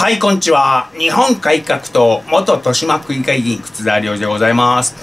はい、こんにちは。日本改革党元豊島区議会議員、靴田良でございます。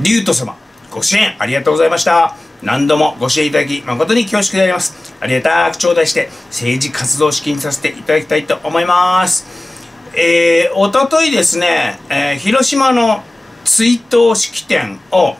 竜斗様、ご支援ありがとうございました。何度もご支援いただき、誠に恐縮であります。ありがたく頂戴して、政治活動資金させていただきたいと思います。えー、おとといですね、えー、広島の追悼式典を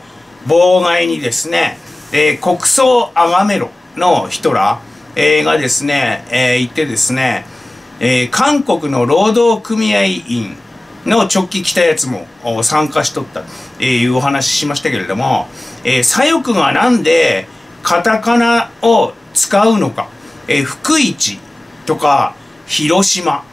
妨害にですね、えー、国葬あがめろの人ら、えー、がですね、えー、行ってですね、えー、韓国の労働組合員の直帰来たやつも参加しとった。というお話しましたけれども、えー、左翼がなんでカタカナを使うのか、えー、福市とか広島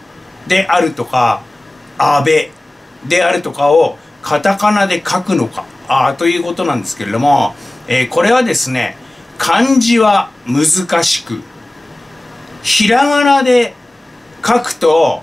であるとか安倍であるとかをカタカナで書くのか。あということなんですけれども、えー、これはですね漢字は難しくひらがなで書くと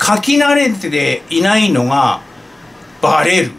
書き慣れていないのがバレる。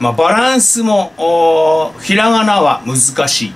まあ、バランスもひらがなは難しい。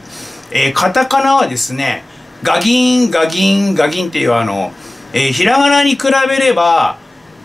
えー、カタカナはですね、ガギン、ガギン、ガギンっていうあの、えー、ひらがなに比べれば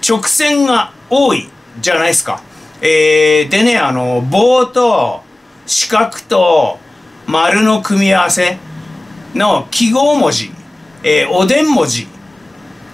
直線が多いじゃないですか。えー、でね、あの、棒と四角と丸の組み合わせの記号文字、えー、おでん文字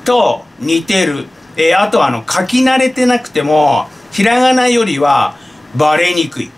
と似てる。えー、あとあの、書き慣れてなくても、ひらがなよりはバレにくい。っ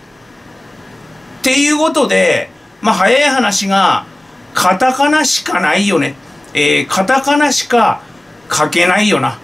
ていうことで、まあ、早い話が、カタカナしかないよね。えー、カタカナしか書けないよな。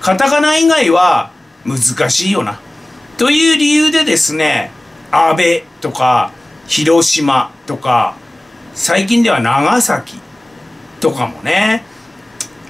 カタカナ以外は難しいよな。という理由でですね、安倍とか、広島とか、最近では長崎とかもね、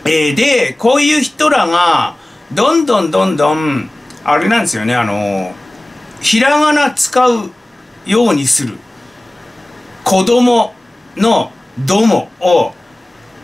えー、で、こういう人らが、どんどんどんどん、あれなんですよね、あの、ひらがな使うようにする。子供のどもを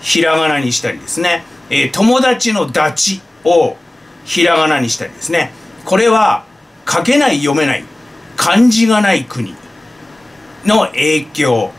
ひらがなにしたりですね、えー、友達のダチをひらがなにしたりですね。これは書けない読めない漢字がない国の影響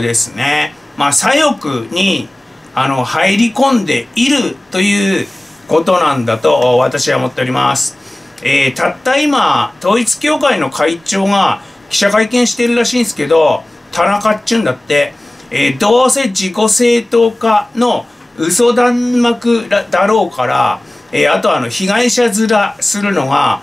ですね。まあ左翼にあの入り込んでいるということなんだと私は思っております。えー、たった今統一教会の会長が記者会見してるらしいんですけど田中っちゅうんだって、えー、どうせ自己正当化の嘘弾幕だろうから、えー、あとあの被害者面するのが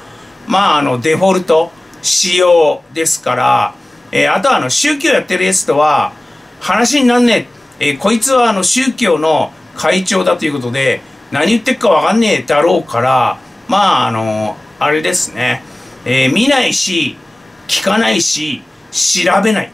まああのデフォルト仕様ですから、えー、あとはあの宗教やってるやつとは話になんねええー、こいつはあの宗教の会長だということで何言ってるか分かんねえだろうからまああのあれですね、えー、見ないし聞かないし調べないっ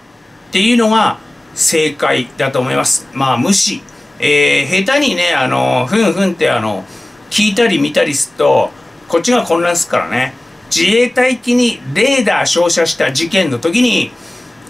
ていうのが正解だと思います。まあ無視、えー、下手にねあのふんふんってあの聞いたり見たりするとこっちが混乱するからね。自衛隊機にレーダー照射した事件の時に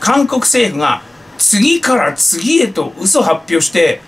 韓国政府が次から次へと嘘発表して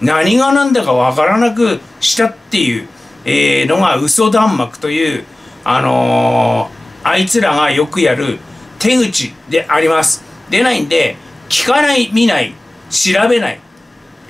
何が何だかわからなくしたっていう、え、のが嘘弾幕というあのー、あいつらがよくやる手口であります。出ないんで聞かない見ない調べない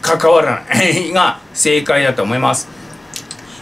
関わらないが正解だと思います。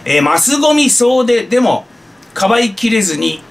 えー、マスゴミ総出でもかばいきれずに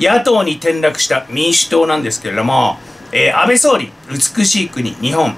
野党に転落した民主党なんですけれどもえー、安倍総理、美しい国、日本。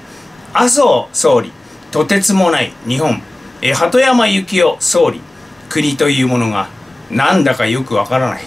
麻生総理、とてつもない日本。えー、鳩山幸夫総理、国というものがなんだかよくわからない。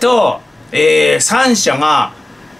と、えー、三者が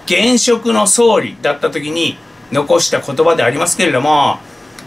現職の総理だった時に残した言葉でありますけれども、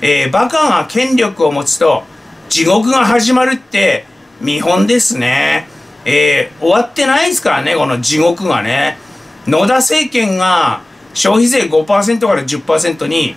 えー、バカが権力を持つと地獄が始まるって見本ですね。えー、終わってないですからね、この地獄がね。野田政権が消費税5%から10%に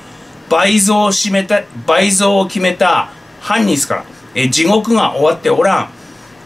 倍増をめた倍増を決めた犯人ですから。え地獄が終わっておらん。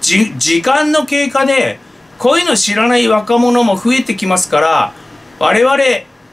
時間の経過でこういうの知らない若者も増えてきますから我々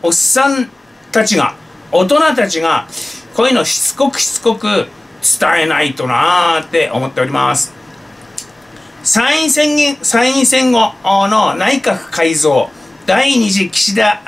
おっさんたちが大人たちがこういうのしつこくしつこく伝えないとなーって思っております。参院選参院選後の内閣改造。第2次岸田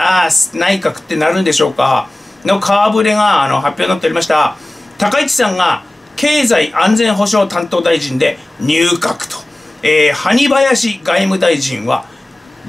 内閣ってなるんでしょうか？の顔ぶれがあの発表になっておりました。高市さんが経済安全保障担当大臣で入閣と、えー、埴林外務大臣は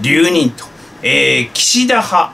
留任と、えー、岸田派、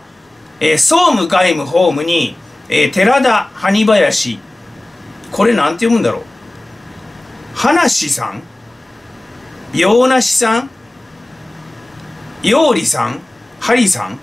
えー、総務外務法務に、えー、寺田埴林これなんて読むんだろう？話さん？洋梨さん？陽里さん？ハリーさん？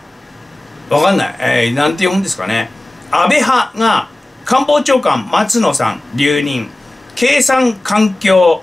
わかんない。えー、なんて読むんですかね。安倍派が官房長官松野さん留任。経産環境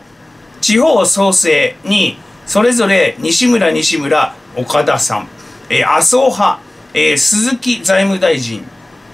地方創生にそれぞれ西村西村岡田さん。えー、麻生派、えー、鈴木財務大臣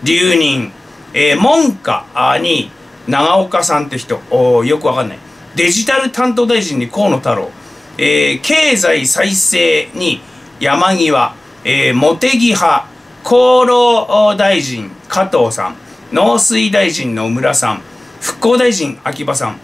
留任。えー、文科に長岡さんって人およくわかんない。デジタル担当大臣に河野太郎。えー、経済再生に山際、えー、茂木派、厚労大臣加藤さん、農水大臣野村さん、復興大臣秋葉さん、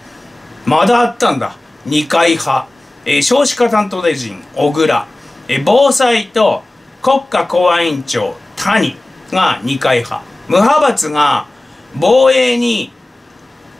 まだあったんだ。二階派、えー、少子化担当大臣小倉、えー、防災と国家公安委員長谷が二階派、無派閥が防衛に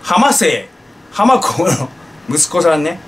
浜生、浜子の息子さんね、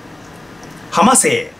浜生、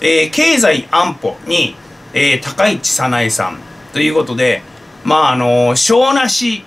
えー、経済安保にえー、高市早苗さんということで、まあ、あの、小梨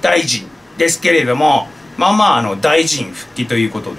大臣ですけれども、まあまあ、あの、大臣復帰ということで、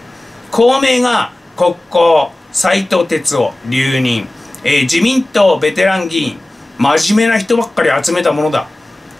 公明が国交、斎藤哲夫留任、えー、自民党ベテラン議員、真面目な人ばっかり集めたものだ。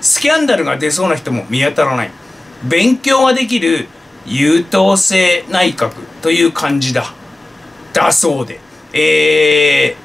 スキャンダルが出そうな人も見当たらない。勉強ができる優等生内閣という感じだ。だそうで。えー、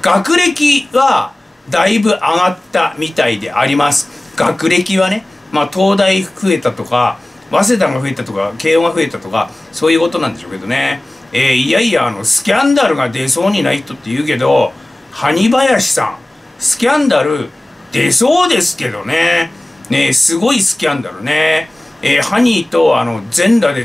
学歴はだいぶ上がったみたいであります。学歴はね、まあ東大増えたとか、早稲田が増えたとか、慶応が増えたとか、そういうことなんでしょうけどね。えー、いやいや、あの、スキャンダルが出そうにない人って言うけど、埴林さん、スキャンダル出そうですけどね。ねすごいスキャンダルね。えー、ハニーとあの全裸で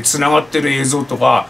繋がってる映像とか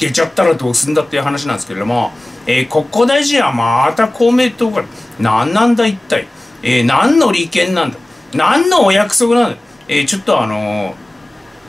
出ちゃったらどうすんだっていう話なんですけれども、えー、国交大臣はまた公明党から。何なんだ一体、えー、何の利権なんだ。何のお約束なんだ、えー、ちょっとあのー、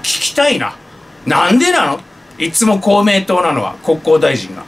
聞きたいな。なんでなの。いつも公明党なのは。国交大臣が。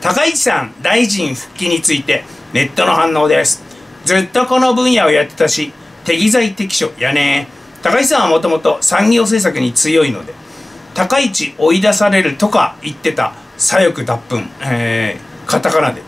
高市さん大臣復帰についてネットの反応です。ずっとこの分野をやってたし適材適所やね。高市さんはもともと産業政策に強いので高市追い出されるとか言ってた左翼脱粉、えー、カタカナで。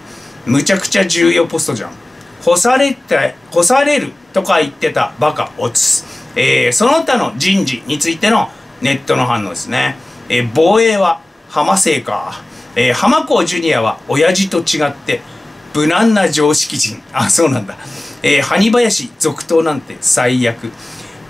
むちゃくちゃ重要ポストじゃん。干されて干されるとか言ってたバカオツ、えー、その他の人事についてのネットの反応ですね、えー、防衛は浜生か、えー、浜子ジュニアは親父と違って無難な常識人。あそうなんだ、えー、埴林続投なんて最悪。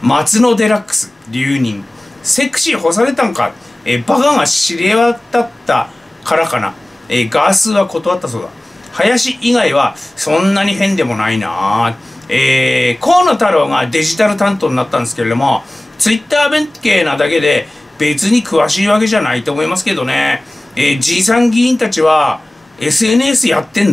松野デラックス留任。セクシー干されたんか、えー、バカが知り渡ったからかな。えー、ガースは断ったそうだ。林以外はそんなに変でもないなえー、河野太郎がデジタル担当になったんですけれども、ツイッター弁慶なだけで別に詳しいわけじゃないと思いますけどね。えー、G さん議員たちは SNS やってん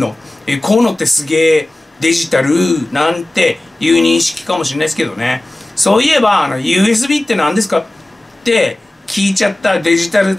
の？えー、河野ってすげえデジタルなんていう認識かもしれないですけどね。そういえば、あの、USB って何ですか？って聞いちゃったデジタル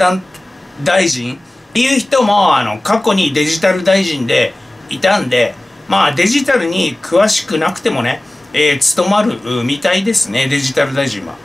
大臣いう人もあの過去にデジタル大臣でいたんでまあデジタルに詳しくなくてもね、えー、務まるみたいですねデジタル大臣は。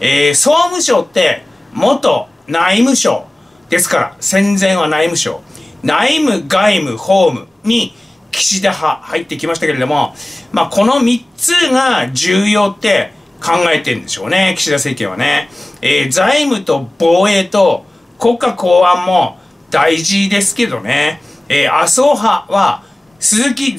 えー、総務省って元内務省ですから戦前は内務省内務外務法務に岸田派入ってきましたけれどもまあこの3つが重要って考えてるんでしょうね岸田政権はね。えー、財務と防衛と国家公安も大事ですけどね、えー、麻生派は鈴木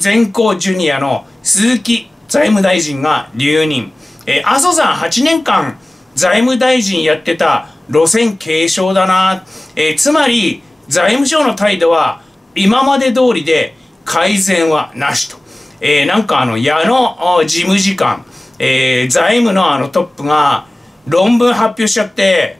善光ジュニアの鈴木財務大臣が留任。えー、麻生さん8年間財務大臣やってた路線継承だな。えー、つまり財務省の態度は今まで通りで改善はなしと。えー、なんかあの矢野事務次官、えー、財務のあのトップが論文発表しちゃって、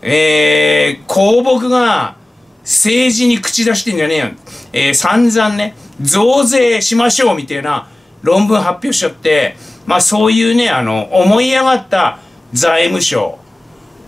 えー、公僕が政治に口出してんじゃねえよ。えー、散々ね、増税しましょうみたいな論文発表しちゃって、まあそういうね、あの、思い上がった財務省。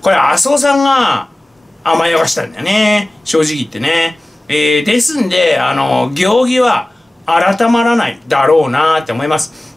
これ、麻生さんが甘やかしたんだよね。正直言ってね。えー、ですんで、あの、行儀は改まらないだろうなって思います。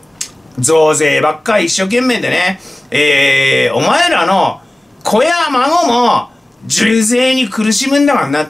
増税ばっかり一生懸命でね、えー、お前らの子や孫も重税に苦しむんだからな、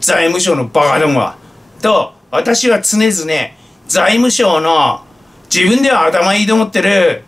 財務省のバカどもは。と、私は常々、財務省の自分では頭いいと思ってる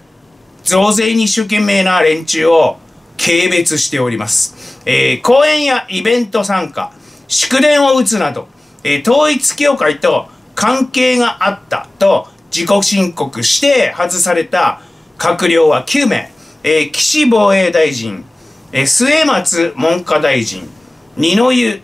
増税に一生懸命な連中を軽蔑しております。えー、講演やイベント参加、祝電を打つなど、えー、統一教会と関係があったと自己申告して外された閣僚は9名、えー、岸防衛大臣、えー、末松文科大臣、二の湯、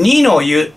二の湯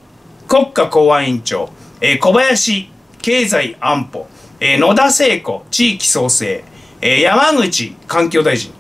国家公安委員長、えー、小林経済安保、えー、野田聖子地域創生、えー、山口環境大臣、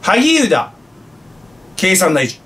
萩生田経産大臣。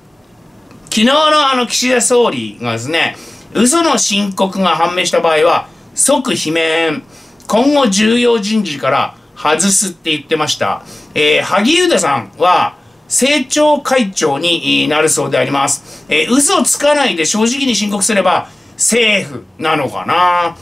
昨日のあの岸田総理がですね、嘘の申告が判明した場合は、即罷免、今後重要人事から外すって言ってました。えー、萩生田さんは、政調会長になるそうであります。えー、嘘つかないで正直に申告すれば、政府なのかな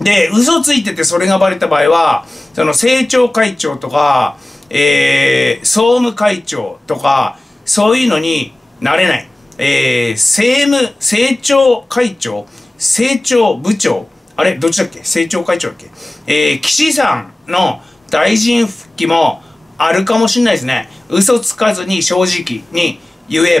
で、嘘ついててそれがバレた場合は、その政調会長とか、えー、総務会長とか、そういうのになれない。えー、政務、政調会長、政調部長、あれどっちだっけ？政調会長だっけ？えー、岸さんの大臣復帰もあるかもしれないですね。嘘つかずに正直に言え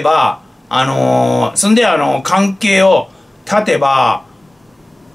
ば、あのー、そんであの、関係を立てば、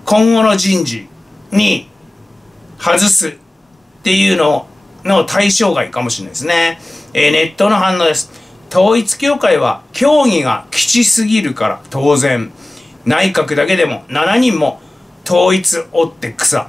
今後の人事に外すっていうのの対象外かもしれないですね。えー、ネットの反応です。統一教会は教義が基地すぎるから当然内閣だけでも7人も統一追って草、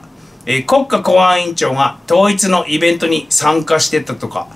えー、国家公安委員長が統一のイベントに参加してたとか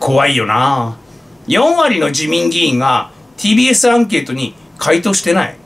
怖いよな。4割の自民議員が TBS アンケートに回答してない。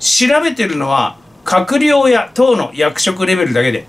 調べてるのは閣僚や党の役職レベルだけで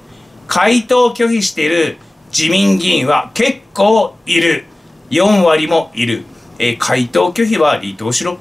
回答拒否している自民議員は結構いる。4割もいる。えー、回答拒否は離党しろ。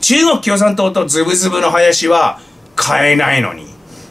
中国共産党とズブズブの林は変えないのに、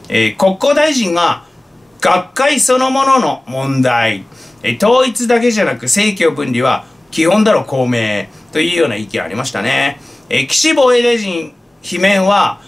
えー、国交大臣が学会そのものの問題、え、統一だけじゃなく政教分離は基本だろ公明というような意見ありましたね。え、岸防衛大臣罷免は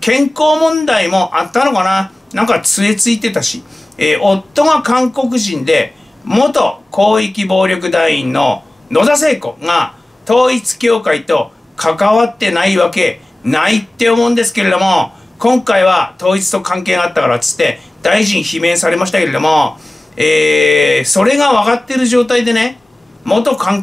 健康問題もあったのかな？なんか杖ついてたし、えー、夫が韓国人で元広域暴力団員の野田聖子が統一教会と関わってないわけないって思うんですけれども今回は統一と関係があったからつって大臣罷免されましたけれども、えー、それが分かってる状態でね元韓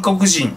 国人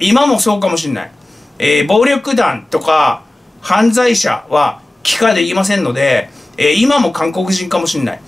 今もそうかもしれない、えー、暴力団とか犯罪者は帰化できませんので、えー、今も韓国人かもしれない。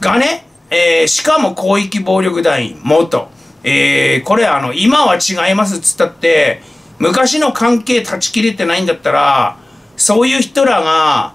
がね、えー、しかも広域暴力団員元。えー、これあの、今は違いますっつったって、昔の関係断ち切れてないんだったら、そういう人らが、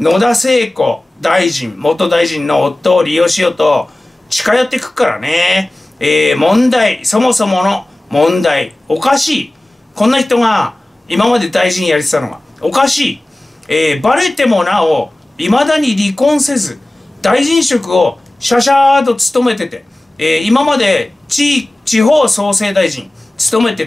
野田聖子大臣、元大臣の夫を利用しようと、近寄ってくからね。えー、問題、そもそもの問題、おかしい。こんな人が、今まで大臣やれてたのが、おかしい。えー、バレてもなお、未だに離婚せず、大臣職をシャシャーと務めてて、えー、今まで地地方創生大臣務めて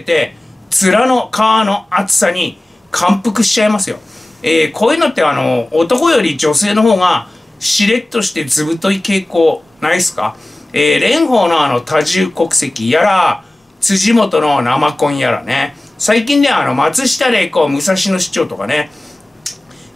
て面の皮の厚さに感服しちゃいますよ。えー、こういうのってあの男より女性の方がしれっとしてずぶとい傾向ないっすか、えー、蓮舫のあの多重国籍やら辻元の生コンやらね。最近ではあの松下玲子武蔵野市長とかね、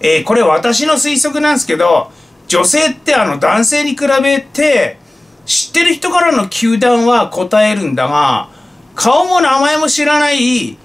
えー、これ私の推測なんですけど女性ってあの男性に比べて知ってる人からの球団は答えるんだが、顔も名前も知らない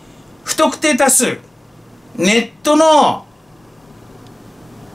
不特定多数、ネットの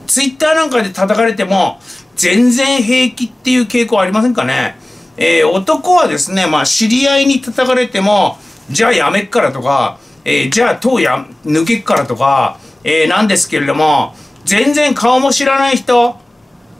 ツイッターなんかで叩かれても全然平気っていう傾向ありませんかね？えー、男はですね、まあ知り合いに叩かれても、じゃあやめっからとか、えー、じゃあ党や抜けっからとか、えー、なんですけれども、全然顔も知らない人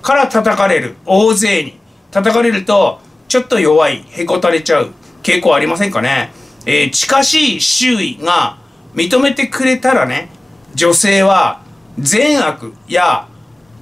から叩かれる。大勢に。叩かれるとちょっと弱いへこたれちゃう傾向ありませんかね、えー、近しい周囲が認めてくれたらね、女性は善悪や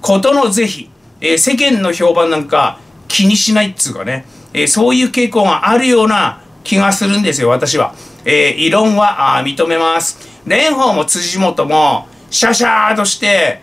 ことの是非、えー、世間の評判なんか気にしないっつうかね、えー、そういう傾向があるような気がするんですよ、私は。えー、異論はあ認めます。蓮舫も辻元も、シャシャーとして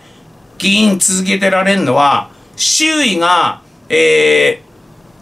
議員続けてられるのは、周囲が、え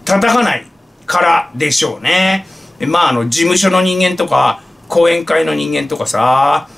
ー、叩かないからでしょうね。まあ、あの、事務所の人間とか、講演会の人間とかさ、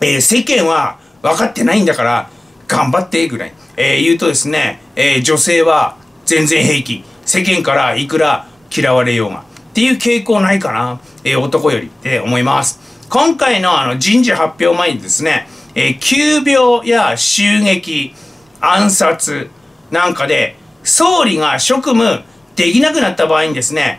えー、世間は分かってないんだから、頑張ってぐらい。えー、言うとですね、えー、女性は全然平気。世間からいくら嫌われようが。っていう傾向ないかな。えー、男よりって思います。今回のあの人事発表前にですね、えー、急病や襲撃、暗殺なんかで、総理が職務できなくなった場合にですね、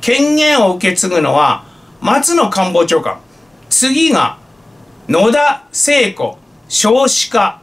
権限を受け継ぐのは松野官房長官。次が野田聖子少子化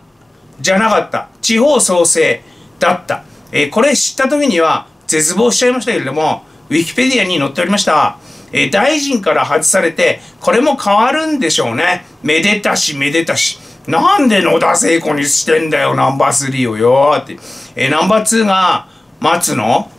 じゃなかった。地方創生だった。えー、これ知った時には絶望しちゃいましたけれども、ウィキペディアに載っておりました。えー、大臣から外されて、これも変わるんでしょうね。めでたしめでたし。なんで野田聖子にしてんだよ、ナンバー3をよって。えー、ナンバー2が松野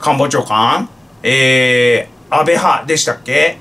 官房長官えー、安倍派でしたっけ？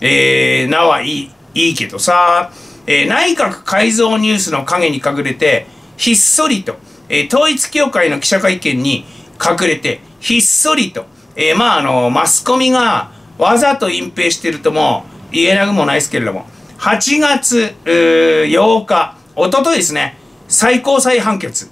えー、なはいい、いいけどさ、えー、内閣改造ニュースの陰に隠れて、ひっそりと、えー、統一教会の記者会見に隠れて、ひっそりと、えー、まああの、マスコミがわざと隠蔽してるとも言えなくもないですけれども、8月8日、おとといですね、最高裁判決。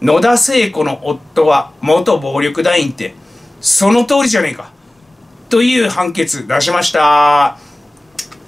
野田聖子の夫は元暴力団員って、その通りじゃねえか。という判決出しました。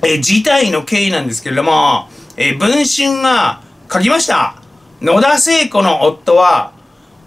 え事態の経緯なんですけれども、え文春が書きました。野田聖子の夫は、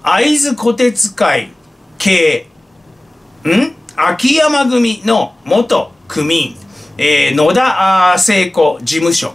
会津虎鉄会系、ん？秋山組の元組員、えー、野田聖子事務所、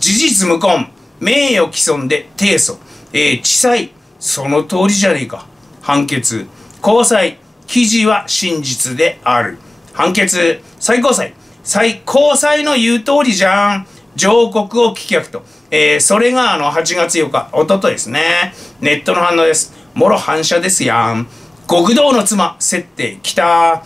事実無根、名誉毀損で提訴、えー、地裁、その通りじゃねえか。判決、高裁、記事は真実である。判決、最高裁。最高裁の言う通りじゃん。上告を棄却と。えー、それがあの8月8日、おとといですね。ネットの反応です。もろ反射ですやん。極道の妻、設定、来た。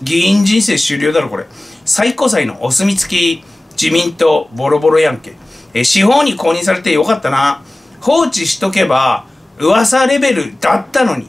議員人生終了だろ、これ。最高裁のお墨付き、自民党、ボロボロやんけ。えー、司法に公認されてよかったな。放置しとけば、噂レベルだったのに、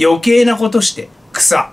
余計なことして、草。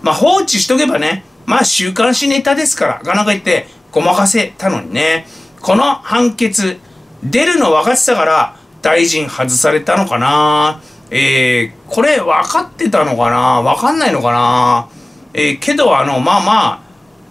まあ放置しとけばね、まあ週刊誌ネタですから、がなんか言ってごまかせたのにね、この判決、出るの分かってたから大臣外されたのかな。えー、これ分かってたのかな。分かんないのかな。えー、けどあの、まあまあ、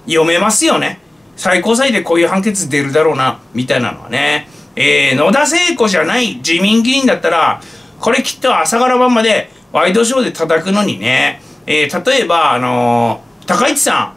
読めますよね。最高裁でこういう判決出るだろうな、みたいなのはね。えー、野田聖子じゃない自民議員だったら、これきっと朝から晩までワイドショーで叩くのにね、えー、例えば、あのー、高市さ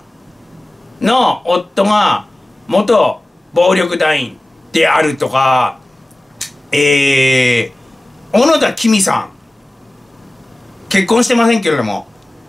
んの夫が元暴力団員であるとか、えー、小野田公美さん、結婚してませんけれども、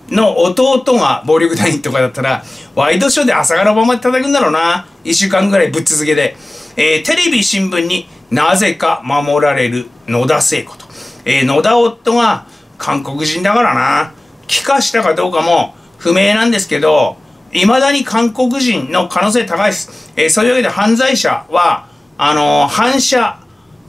の弟が暴力団員とかだったら、ワイドショーで朝から晩まで叩くんだろうな。一週間ぐらいぶっ続けで。えー、テレビ新聞になぜか守られる野田聖子と。えー、野田夫が韓国人だからな。帰化したかどうかも不明なんですけど、未だに韓国人の可能性高いです。えー、そういうわけで犯罪者は、あのー、反射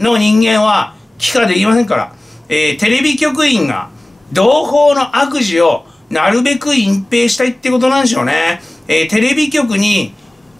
の人間は帰化できませんから、えー、テレビ局員が同胞の悪事をなるべく隠蔽したいってことなんでしょうね。えー、テレビ局に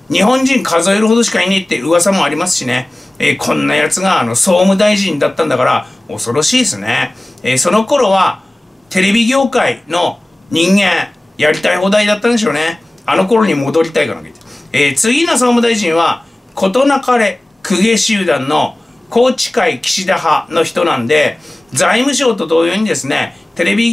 日本人数えるほどしかいねえって噂もありますしね。えー、こんな奴があの総務大臣だったんだから恐ろしいですね。えー、その頃はテレビ業界の人間、やりたい放題だったんでしょうね。あの頃に戻りたいかなけえー、次の総務大臣は、事なかれ公家集団の宏池会岸田派の人なんで、財務省と同様にですね、テレビ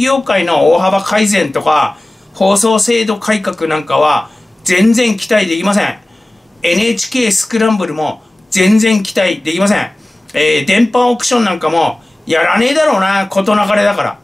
業界の大幅改善とか、放送制度改革なんかは全然期待できません。NHK スクランブルも全然期待できません。えー、電波オークションなんかもやらねえだろうな、事なかれだから。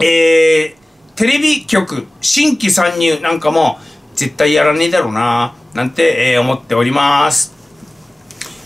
えー、テレビ局新規参入なんかも絶対やらねえだろうななんて、えー、思っております。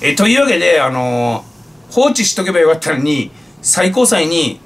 えというわけで、あのー、放置しとけばよかったのに、最高裁に、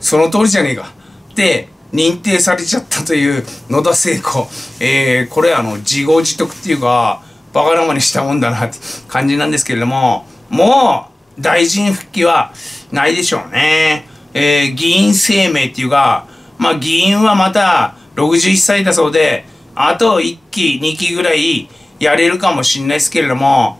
その通りじゃねえか。で、認定されちゃったという野田聖子。えー、これあの、自業自得っていうか、バカなまにしたもんだなって感じなんですけれども、もう、大臣復帰はないでしょうね。えー、議員生命っていうか、まあ議員はまた61歳だそうで、あと1期、2期ぐらいやれるかもしんないですけれども、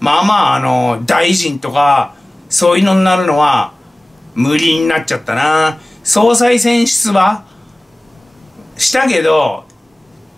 まあまあ、あの、大臣とか、そういうのになるのは、無理になっちゃったな。総裁選出馬したけど、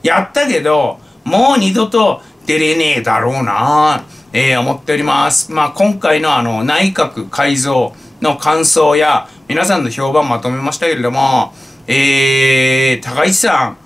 やったけど、もう二度と出れねえだろうな。えー、思っております。まあ、今回のあの、内閣改造の感想や、皆さんの評判まとめましたけれども、えー、高市さん、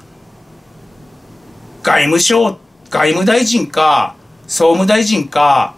外務省、外務大臣か、総務大臣か、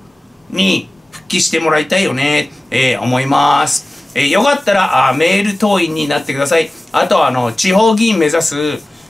に復帰してもらいたいよね、えー、思います。えー、よかったらあメール党員になってください。あとあの、地方議員目指す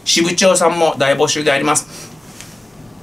支部長さんも大募集であります。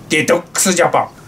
デトックスジャパン。